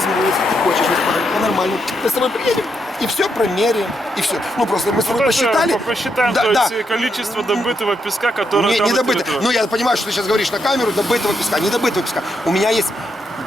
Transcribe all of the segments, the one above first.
возьму, если ты хочешь, по-нормальному. Мы с тобой приедем и все промеряем, и все. Ну просто мы с тобой посчитали. Посчитаем Да, то да. есть, э, количество добытого песка, которое Не, там не добыто. Ну, я понимаю, что ты сейчас говоришь на камеру добытого песка. Не добытого песка. У меня есть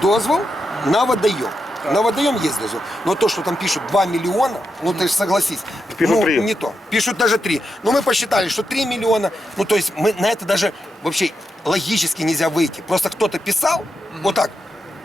дозвол на водоем. На водоем есть дозвол. Но то, что там пишут 2 миллиона, ну ты же согласись. Пишут ну, не то. Пишут даже 3. Но мы посчитали, что 3 миллиона. Ну, то есть мы на это даже вообще логически нельзя выйти. Просто кто-то писал вот так,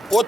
от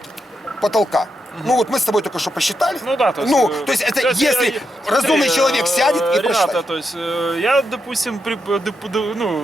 потолка. Ну вот мы с тобой только что посчитали. Ну да, то есть, ну, э, то есть это то есть, если э, разумный смотри, человек э, сядет и Рената, просчитает. то есть э, я, допустим, при, доп- до- ну,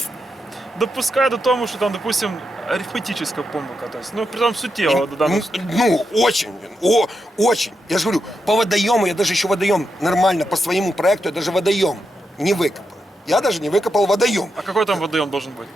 допускаю до тому, что там, допустим, арифметическая помилка, то есть, ну, при том суте в данном случае. Ну, очень, о, очень. Я же говорю, по водоему, я даже еще водоем нормально, по своему проекту, я даже водоем не выкопал. Я даже не выкопал водоем. А какой там водоем должен быть?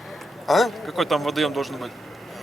А? Какой там водоем должен быть?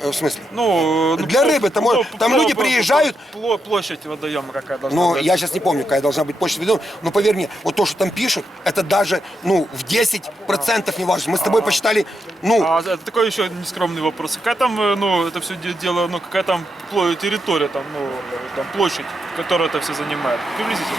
Э, В смысле? Ну, ну, Для пло- рыбы там пло- может- там люди пло- приезжают- пло- Площадь водоема какая должна Но быть? я сейчас не помню, какая должна быть площадь водоема. Но поверь мне, вот то, что там пишут, это даже, ну, в 10% не важно. Мы с тобой посчитали, ну, А это такой еще нескромный вопрос. Какая там, э, ну, это все дело, ну, какая там пло- территория, там, ну, э, там, площадь, которая это все занимает? Приблизительно.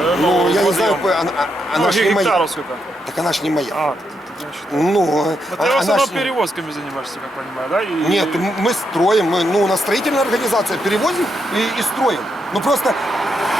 Э, ну, я не знаю, какой- она, а- Ну, она ж не моя. гектаров сколько? Так она ж не моя. А, Ну, а- ты в она основном ж- перевозками занимаешься, как понимаю, да? И- Нет, мы строим, мы, ну, у нас строительная организация, перевозим и, и строим. Ну, просто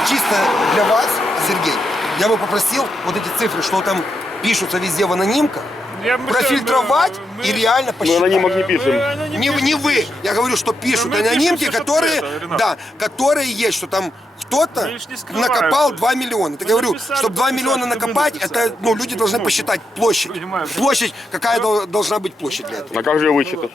чисто для вас, Сергей, я бы попросил вот эти цифры, что там пишутся везде в анонимках, Я- мы- профильтровать мы- и реально Мы посчитать. анонимок не пишем. Не, пишем. не вы, я говорю, что пишут Ну, мы пишем анонимки, всё, что которые, это, Ренат. да, которые есть, что там кто-то ж не накопал то есть. 2 миллиона. Так я говорю, написали, чтобы 2 подписали, миллиона накопать, написали. это, ну, люди должны Ну, посчитать площадь. понимаю. Площадь, какая дол- должна быть площадь для этого. А как же ее высчитать?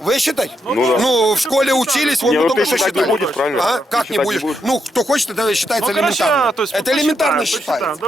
Высчитать? Ну да. Ну, в школе учились, вот Не, мы ну только ты что считать не считали. будешь, правильно? А? Ты Как не считать не будешь? будешь. Ну, кто хочет, это считается Ну, короче, элементарно. то есть это элементарно посчитаем, посчитаем. считается.